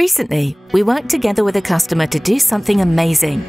Recently, we worked together with a customer to do something amazing.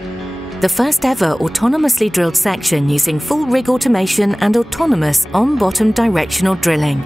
The first ever autonomously drilled section using full rig automation and autonomous on-bottom directional drilling.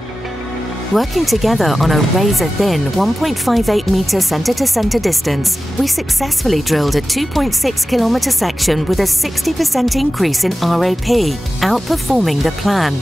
Working together on a razor-thin 1.58 metre centre-to-centre distance, we successfully drilled a 2.6 kilometre section with a 60% increase in ROP, outperforming the plan.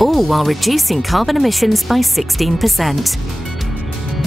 All while reducing carbon emissions by 16%.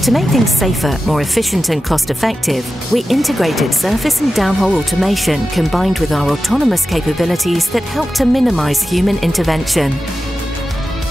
To make things safer, more efficient and cost-effective, we integrated surface and downhole automation combined with our autonomous capabilities that help to minimise human intervention.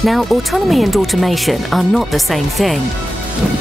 Now, autonomy and automation are not the same thing.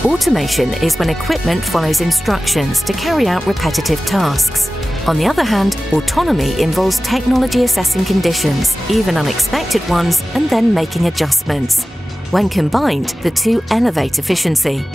Automation is when equipment follows instructions to carry out repetitive tasks. On the other hand, autonomy involves technology assessing conditions, even unexpected ones, and then making adjustments. When combined, the two elevate efficiency.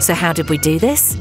So, how did we do this?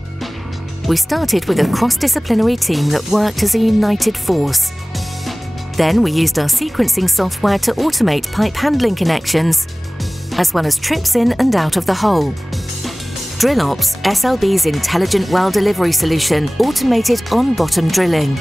We started with a cross disciplinary team that worked as a united force. Then we used our sequencing software to automate pipe handling connections, as well as trips in and out of the hole. DrillOps, SLB's intelligent well delivery solution, automated on bottom drilling.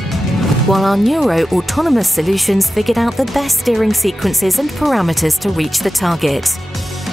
While our Neuro autonomous solutions figured out the best steering sequences and parameters to reach the target.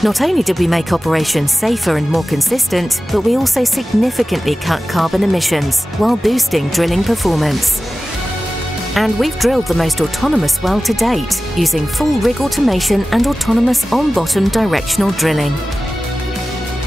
Not only did we make operations safer and more consistent, but we also significantly cut carbon emissions while boosting drilling performance. And we've drilled the most autonomous well to date, using full rig automation and autonomous on-bottom directional drilling.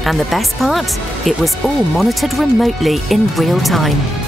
And the best part? It was all monitored remotely in real time.